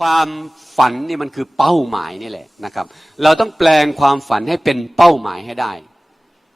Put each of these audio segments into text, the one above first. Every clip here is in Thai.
ความฝันนี่มันคือเป้าหมายนี่แหละนะครับ เราต้องแปลงความฝันให้เป็นเป้าหมายให้ได้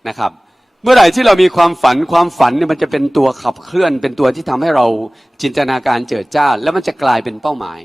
นะครับ เมื่อไหร่ที่เรามีความฝันความฝันเนี่ยมันจะเป็นตัวขับเคลื่อน เป็นตัวที่ทำให้เราจินตนาการเจิดจ้า แล้วมันจะกลายเป็นเป้าหมาย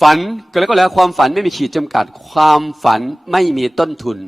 ฝันก็แล้วก็แล้วความฝันไม่มีขีดจำกัด ความฝันไม่มีต้นทุน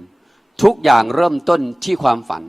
ทุกอย่างเริ่มต้นที่ความฝัน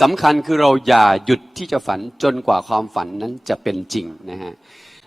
สำคัญคือเราอย่าหยุดที่จะฝันจนกว่าความฝันนั้นจะเป็นจริงนะฮะ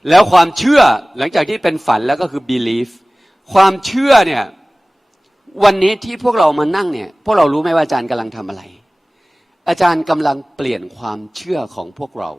แล้วความเชื่อหลังจากที่เป็นฝันแล้วก็คือ belief ความเชื่อเนี่ยวันนี้ที่พวกเรามานั่งเนี่ย พวกเรารู้ไหมว่าอาจารย์กำลังทำอะไร อาจารย์กำลังเปลี่ยนความเชื่อของพวกเรา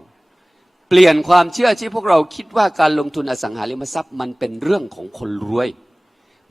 เปลี่ยนความเชื่อที่พวกเราคิดว่าการลงทุนอสังหาริมทรัพย์ มันเป็นเรื่องของคนรวย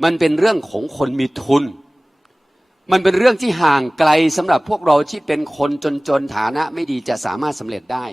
มันเป็นเรื่องของคนมีทุน มันเป็นเรื่องที่ห่างไกลสำหรับพวกเราที่เป็นคนจนๆฐานะไม่ดีจะสามารถสำเร็จได้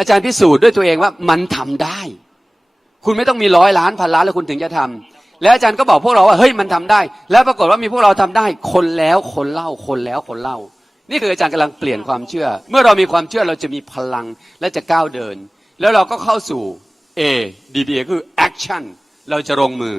อาจารย์พิสูจน์ด้วยตัวเองว่ามันทำได้ คุณไม่ต้องมีร้อยล้านพันล้านแล้วคุณถึงจะทำแล้วอาจารย์ก็บอกพวกเราว่าเฮ้ยมันทำได้ แล้วปรากฏว่ามีพวกเราทำได้ คนแล้วคนเล่าคนแล้วคนเล่า นี่คืออาจารย์กำลังเปลี่ยนความเชื่อ เมื่อเรามีความเชื่อเราจะมีพลังและจะก้าวเดิน แล้วเราก็เข้าสู่ A DBA คือ action เราจะลงมือ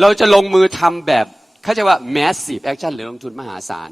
เราจะลงมือทำแบบเขาจะว่า massive action หรือลงทุนมหาศาล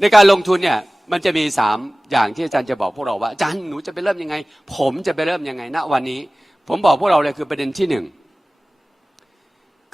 ในการลงทุนเนี่ย มันจะมีสามอย่างที่อาจารย์จะบอกพวกเราว่าอาจารย์หนูจะไปเริ่มยังไง ผมจะไปเริ่มยังไงณวันนี้ ผมบอกพวกเราเลยคือประเด็นที่หนึ่ง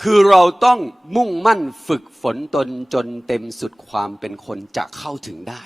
คือเราต้องมุ่งมั่นฝึกฝนตนจนเต็มสุดความเป็นคนจะเข้าถึงได้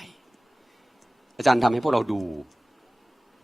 อาจารย์ทำให้พวกเราดู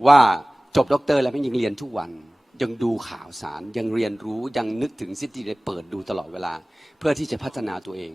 ว่าจบด็อกเตอร์แล้วไม่ยังเรียนทุกวัน ยังดูข่าวสารยังเรียนรู้ยังนึกถึงซิตี้ได้เปิดดูตลอดเวลา เพื่อที่จะพัฒนาตัวเอง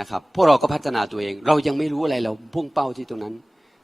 นะครับพวกเราก็พัฒนาตัวเอง เรายังไม่รู้อะไรเราพุ่งเป้าที่ตรงนั้น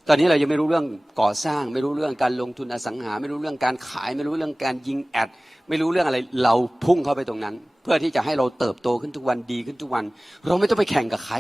ตอนนี้เรายังไม่รู้เรื่องก่อสร้าง ไม่รู้เรื่องการลงทุนอสังหา ไม่รู้เรื่องการขาย ไม่รู้เรื่องการยิงแอด ไม่รู้เรื่องอะไรเราพุ่งเข้าไปตรงนั้น เพื่อที่จะให้เราเติบโตขึ้นทุกวันดีขึ้นทุกวัน เราไม่ต้องไปแข่งกับใคร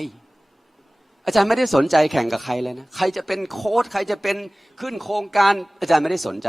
อาจารย์ไม่ได้สนใจแข่งกับใครเลยนะใครจะเป็นโค้ชใครจะเป็นขึ้นโครงการ อาจารย์ไม่ได้สนใจ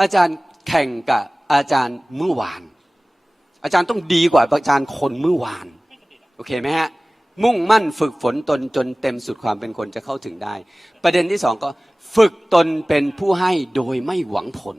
อาจารย์แข่งกับอาจารย์เมื่อวาน อาจารย์ต้องดีกว่าอาจารย์คนเมื่อวานโอเคไหมฮะ มุ่งมั่นฝึกฝนตนจนเต็มสุดความเป็นคนจะเข้าถึงได้ ประเด็นที่สองก็ฝึกตนเป็นผู้ให้โดยไม่หวังผล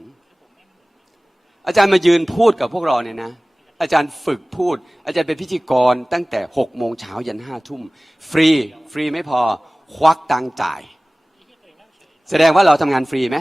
อาจารย์มายืนพูดกับพวกเราเนี่ยนะ อาจารย์ฝึกพูด อาจารย์เป็นพิธีกรตั้งแต่หกโมงเช้ายันห้าทุ่ม ฟรี ฟรีไม่พอ ควักตังจ่าย แสดงว่าเราทำงานฟรีไหม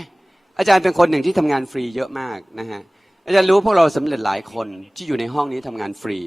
อาจารย์เป็นคนหนึ่งที่ทำงานฟรีเยอะมากนะฮะอาจารย์รู้พวกเราสำเร็จหลายคนที่อยู่ในห้องนี้ทำงานฟรี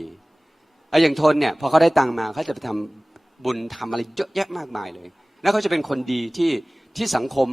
เอาอย่างทนเนี่ยพอเขาได้ตังค์มาเขาจะไปทำบุญทำอะไรเยอะแยะมากมายเลย แล้วเขาจะเป็นคนดีที่ที่สังคม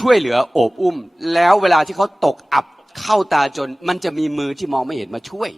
ช่วยเหลือโอบอุ้ม แล้วเวลาที่เขาตกอับเข้าตาจน มันจะมีมือที่มองไม่เห็นมาช่วย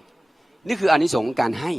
นี่คืออานิสงส์การให้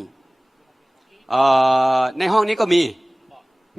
ในห้องนี้ก็มี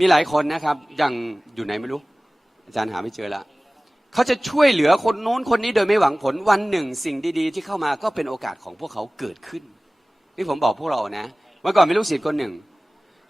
มีหลายคนนะครับอย่างอยู่ไหนไม่รู้ อาจารย์หาไม่เจอละเขาจะช่วยเหลือคนโน้นคนนี้โดยไม่หวังผลวันหนึ่ง สิ่งดี ๆ ที่เข้ามาก็เป็นโอกาสของพวกเขาเกิดขึ้น นี่ผมบอกพวกเรานะเมื่อก่อนมีลูกศิษย์คนหนึ่ง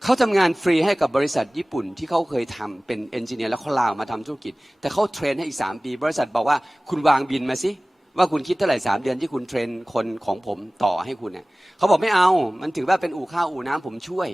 เขาทำงานฟรีให้กับบริษัทญี่ปุ่นที่เขาเคยทำเป็นเอนจิเนียร์แล้วเขาลาออกมาทำธุรกิจ แต่เขาเทรนให้อีกสามปี บริษัทบอกว่าคุณวางบินมาสิว่าคุณคิดเท่าไหร่สามเดือนที่คุณเทรนคนของผมต่อให้คุณเนี่ยเขาบอกไม่เอา มันถือว่าเป็นอู่ข้าวอู่น้ำผมช่วย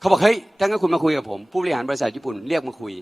เขาบอกเฮ้ยถ้างั้นคุณมาคุยกับผม ผู้บริหารบริษัทญี่ปุ่นเรียกมาคุย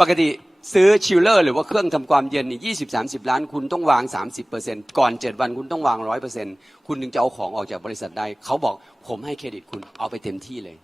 ปกติ ซื้อชิลเลอร์หรือว่าเครื่องทำความเย็นนี่ยี่สิบสามสิบล้านคุณต้องวางสามสิบเปอร์เซ็นก่อนเจ็ดวันคุณต้องวางร้อยเปอร์เซ็นคุณถึงจะเอาของออกจากบริษัทได้ เขาบอกผมให้เครดิตคุณเอาไปเต็มที่เลย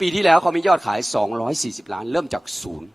ปีที่แล้วเขามียอดขายสองร้อยสี่สิบล้าน เริ่มจากศูนย์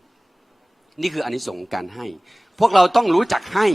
นี่คืออานิสงส์ของการให้ พวกเราต้องรู้จักให้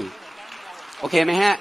โอเคไหมฮะ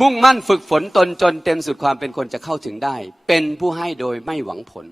มุ่งมั่นฝึกฝนตนจนเต็มสุดความเป็นคนจะเข้าถึงได้ เป็นผู้ให้โดยไม่หวังผล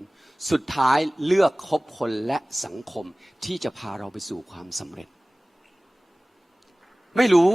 สุดท้ายเลือกคบคนและสังคมที่จะพาเราไปสู่ความสำเร็จ ไม่รู้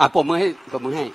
อะปมมือให้ปมมือให้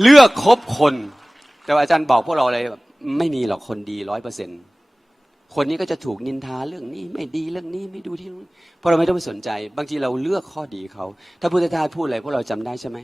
เลือกคบคน แต่ว่าอาจารย์บอกพวกเราอะไรแบบไม่มีหรอกคนดีร้อยเปอร์เซ็นตคนนี้ก็จะถูกนินทาเรื่องนี้ไม่ดีเรื่องนี้ไม่ดูที่นู้นเพราะเราไม่ต้องไปสนใจ บางทีเราเลือกข้อดีเขา ถ้าพุทธทาสพูดอะไรพวกเราจำได้ใช่ไหม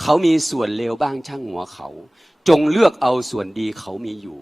เขามีส่วนเลวบ้างช่างหัวเขา จงเลือกเอาส่วนดีเขามีอยู่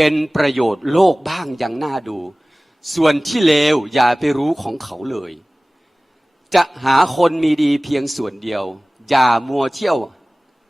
เป็นประโยชน์โลกบ้างอย่างน่าดู ส่วนที่เลวอย่าไปรู้ของเขาเลย จะหาคนมีดีเพียงส่วนเดียว อย่ามัวเที่ยว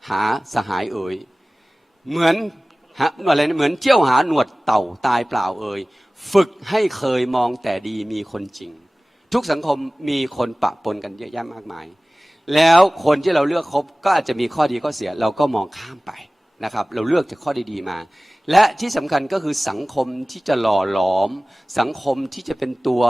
หาสหายเอ่ยเหมือนหาอะไรนะเหมือนเที่ยวหาหนวดเต่าตายเปล่าเอ่ยฝึกให้เคยมองแต่ดีมีคนจริง ทุกสังคมมีคนปะปนกันเยอะแยะมากมาย แล้วคนที่เราเลือกคบก็อาจจะมีข้อดีข้อเสียเราก็มองข้ามไป นะครับเราเลือกจากข้อดีๆมา และที่สำคัญก็คือสังคมที่จะหล่อหลอม สังคมที่จะเป็นตัว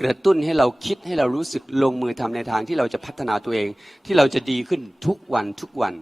กระตุ้นให้เราคิดให้เรารู้สึกลงมือทำในทางที่เราจะพัฒนาตัวเอง ที่เราจะดีขึ้นทุกวันทุกวัน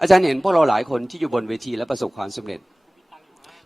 อาจารย์เห็นพวกเราหลายคนที่อยู่บนเวทีและประสบความสำเร็จ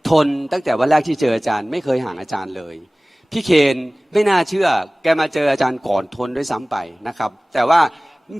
ทนตั้งแต่วันแรกที่เจออาจารย์ไม่เคยห่างอาจารย์เลยพี่เคนไม่น่าเชื่อ แกมาเจออาจารย์ก่อนทนด้วยซ้ำไปนะครับ แต่ว่า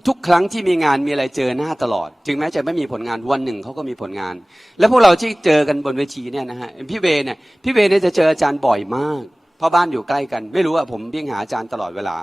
ทุกครั้งที่มีงานมีอะไรเจอหน้าตลอด ถึงแม้จะไม่มีผลงานวันหนึ่งเขาก็มีผลงาน แล้วพวกเราที่เจอกันบนเวทีเนี่ยนะฮะพี่เวเนี่ยพี่เวเนี่ยจะเจออาจารย์บ่อยมาก เพราะบ้านอยู่ใกล้กัน ไม่รู้ว่าผมเบี่ยงหาอาจารย์ตลอดเวลา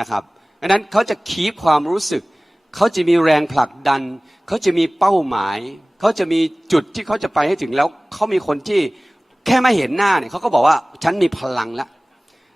นะครับดังนั้นเขาจะคีบความรู้สึกเขาจะมีแรงผลักดันเขาจะมีเป้าหมายเขาจะมีจุดที่เขาจะไปให้ถึงแล้วเขามีคนที่แค่ไม่เห็นหน้าเนี่ยเขาก็บอกว่าฉันมีพลังแล้ว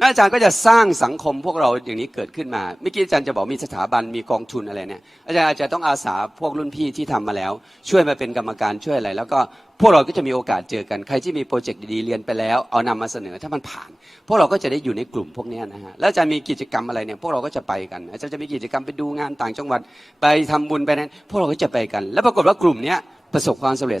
นั่นอาจารย์ก็จะสร้างสังคมพวกเราอย่างนี้เกิดขึ้นมาเมื่อกี้อาจารย์จะบอกมีสถาบันมีกองทุนอะไรเนี่ยอาจารย์อาจจะต้องอาสาพวกรุ่นพี่ที่ทำมาแล้ว ช่วยมาเป็นกรรมการช่วยอะไร แล้วก็พวกเราก็จะมีโอกาสเจอกันใครที่มีโปรเจกต์ดีๆเรียนไปแล้ว เอานำมาเสนอถ้ามันผ่าน พวกเราก็จะได้อยู่ในกลุ่มพวกนี้นะฮะแล้วอาจารย์มีกิจกรรมอะไรเนี่ยพวกเราก็จะไปกัน อาจารย์จะมีกิจกรรมไปดูงานต่างจังหวัดไปทำบุญไปนั้น พวกเราก็จะไปกัน แล้วปรากฏว่ากลุ่มนี้ประสบความสำเร็จ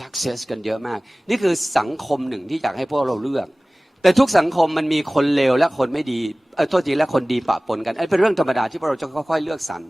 success กันเยอะมาก นี่คือสังคมหนึ่งที่อยากให้พวกเราเลือก แต่ทุกสังคมมันมีคนเลวและคนไม่ดีเออโทษทีและคนดีปะปนกันไอ้เป็นเรื่องธรรมดาที่พวกเราจะค่อยๆเลือกสรร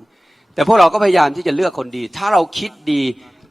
แต่พวกเราก็พยายามที่จะเลือกคนดี ถ้าเราคิดดี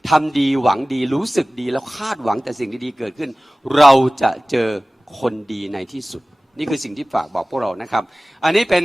ทำดีหวังดีรู้สึกดีแล้วคาดหวังแต่สิ่งดีๆเกิดขึ้น เราจะเจอคนดีในที่สุด นี่คือสิ่งที่ฝากบอกพวกเรานะครับ อันนี้เป็น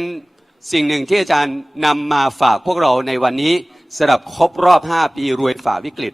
สิ่งหนึ่งที่อาจารย์นำมาฝากพวกเราในวันนี้สำหรับครบรอบ 5 ปีรวยฝ่าวิกฤต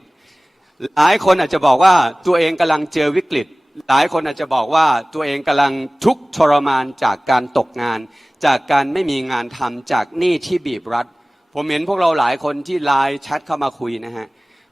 หลายคนอาจจะบอกว่าตัวเองกำลังเจอวิกฤต หลายคนอาจจะบอกว่าตัวเองกำลังทุกข์ทรมานจากการตกงาน จากการไม่มีงานทำจากหนี้ที่บีบรัด ผมเห็นพวกเราหลายคนที่ไลน์แชทเข้ามาคุยนะฮะ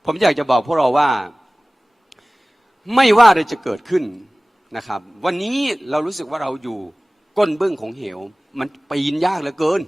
ผมอยากจะบอกพวกเราว่า ไม่ว่าอะไรจะเกิดขึ้นนะครับ วันนี้เรารู้สึกว่าเราอยู่ก้นบึ้งของเหว มันปีนยากเหลือเกิน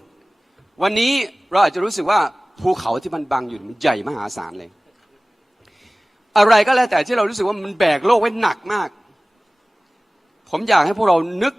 วันนี้เราอาจจะรู้สึกว่าภูเขาที่มันบังอยู่มันใหญ่มหาศาลเลย อะไรก็แล้วแต่ที่เรารู้สึกว่ามันแบกโลกไว้หนักมาก ผมอยากให้พวกเรานึก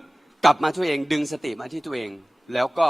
กลับมาตัวเองดึงสติมาที่ตัวเอง แล้วก็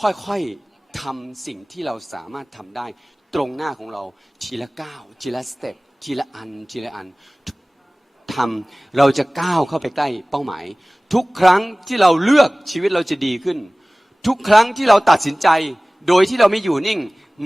ค่อยๆทำสิ่งที่เราสามารถทำได้ ตรงหน้าของเราทีละก้าวทีละสเต็ปทีละอันทีละอันทำเราจะก้าวเข้าไปใกล้เป้าหมาย ทุกครั้งที่เราเลือกชีวิตเราจะดีขึ้น ทุกครั้งที่เราตัดสินใจ โดยที่เราไม่อยู่นิ่ง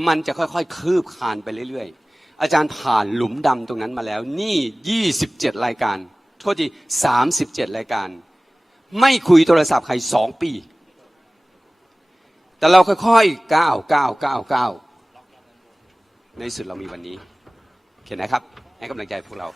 มันจะค่อยๆคืบคานไปเรื่อยๆ อาจารย์ผ่านหลุมดำตรงนั้นมาแล้ว นี่ 27 รายการ โทษทีสามสิบเจ็ดรายการ ไม่คุยโทรศัพท์ใครสองปี แต่เราค่อยๆก้าวก้าวก้าวก้าวในที่สุดเรามีวันนี้ เขียนะครับ ให้กำลังใจพวกเรา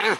อะ